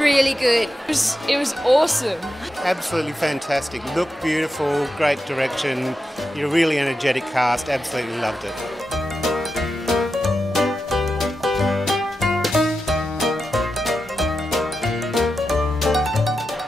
really good. It was, it was awesome. Absolutely fantastic. Looked beautiful, great direction. You're a really energetic cast. Absolutely loved it.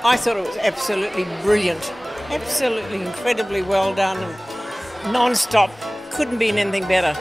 I thought it was absolutely brilliant. Absolutely incredibly well done. Non stop. Couldn't be anything better.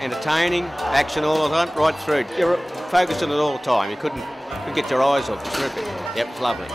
Entertaining, action all the time, right through. You're focused on it all the time. You couldn't, couldn't get your eyes off. It's terrific. Yep, it's lovely.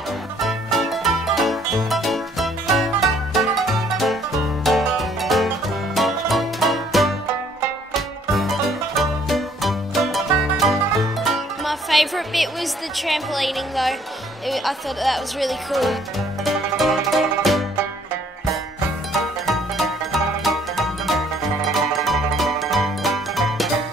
My favourite bit was the trampolining though. It- I thought that was really cool.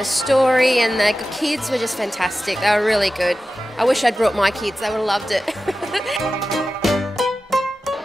The story and the kids were just fantastic. They were really good. I wish I'd brought my kids. They would have loved it.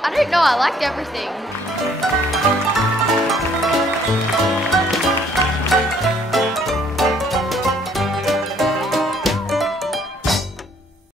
I don't know, I liked everything.